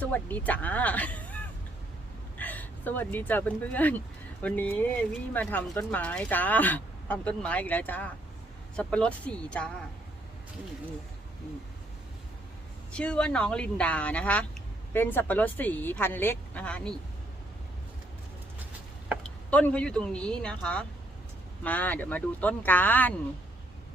สวัสดีจ้า สวัสดีจ้าเพื่อนๆ วันนี้วี่มาทำต้นไม้จ้าทำต้นไม้อีกแล้วจ้า สับปะรดสีจ้า ชื่อว่าน้องลินดานะคะ เป็นสับปะรดสีพันเล็กนะคะ นี่ ต้นเขาอยู่ตรงนี้นะคะ มาเดี๋ยวมาดูต้นกัน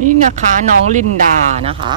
นี่นะคะ น้องลินดานะคะ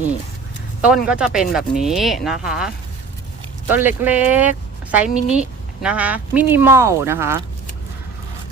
นี่ ต้นก็จะเป็นแบบนี้นะคะ ต้นเล็กๆไซส์มินินะคะมินิมอลนะคะ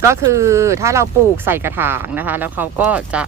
ก็คือถ้าเราปลูกใส่กระถางนะคะ แล้วเขาก็จะ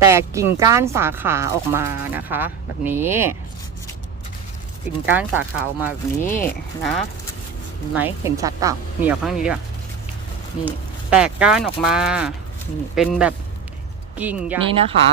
แตกกิ่งก้านสาขาออกมานะคะ แบบนี้กิ่งก้านสาขาออกมาแบบนี้นะเห็นไหมเห็นชัดเปล่ามีออกข้างนี้ด้วยนี่แตกก้านออกมานี่เป็นแบบกิ่งใหญ่นี่นะคะ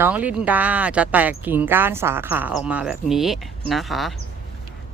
น้องลินดาจะแตกกิ่งก้านสาขาออกมาแบบนี้นะคะ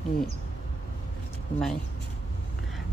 นี่เห็นไหม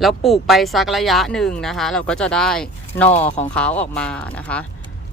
แล้วปลูกไปสักระยะหนึ่งนะคะ เราก็จะได้หน่อของเขาออกมานะคะ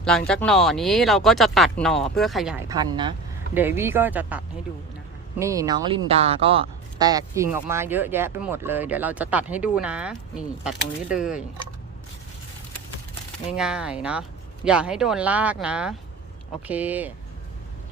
หลังจากหน่อนี้เราก็จะตัดหน่อเพื่อขยายพันธุ์นะเดวี่ก็จะตัดให้ดูนะคะ นี่น้องลินดาก็แตกกิ่งออกมาเยอะแยะไปหมดเลย เดี๋ยวเราจะตัดให้ดูนะ นี่ตัดตรงนี้เลย ง่ายๆเนาะอย่าให้โดนลากนะ โอเค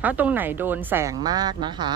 ถ้าตรงไหนโดนแสงมากนะคะ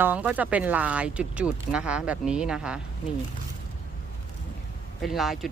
น้องก็จะเป็นลายจุดๆนะคะ แบบนี้นะคะ นี่ เป็นลายจุด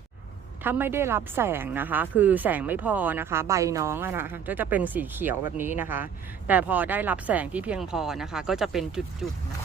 ถ้าไม่ได้รับแสงนะคะ คือแสงไม่พอนะคะ ใบน้องอะนะคะก็จะเป็นสีเขียวแบบนี้นะคะ แต่พอได้รับแสงที่เพียงพอนะคะ ก็จะเป็นจุดๆนะ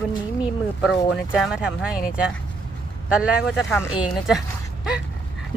วันนี้มีมือโปรนะจ๊ะมาทำให้นะจ๊ะ ตอนแรกก็จะทำเองนะจ๊ะ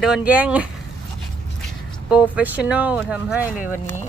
โดนแย่ง โปรเฟชชั่นอลทำให้เลยวันนี้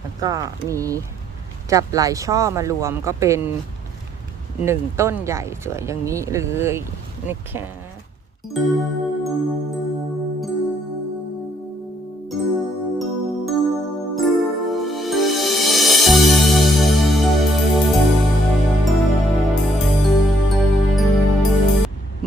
แล้วก็มีจับหลายช่อมารวมก็เป็นหนึ่งต้นใหญ่สวยอย่างนี้เลยนะคะ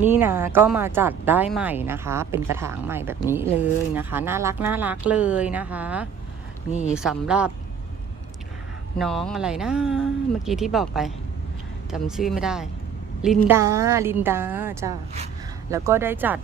นี่นะก็มาจัดได้ใหม่นะคะ เป็นกระถางใหม่แบบนี้เลยนะคะ น่ารักน่ารักเลยนะคะ นี่สำหรับ น้องอะไรนะ เมื่อกี้ที่บอกไปจำชื่อไม่ได้ ลินดา ลินดาจ้าแล้วก็ได้จัด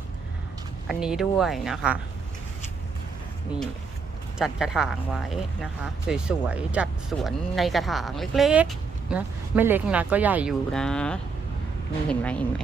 อันนี้ด้วยนะคะนี่จัดกระถางไว้นะคะ สวยๆจัดสวนในกระถางเล็กๆนะไม่เล็กนะก็ใหญ่อยู่นะนี่เห็นไหมเห็นไหม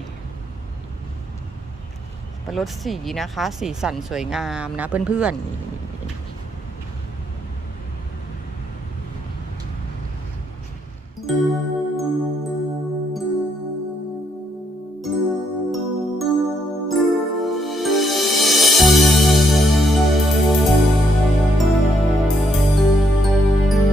ปลดสีนะคะ สีสันสวยงามนะเพื่อนๆ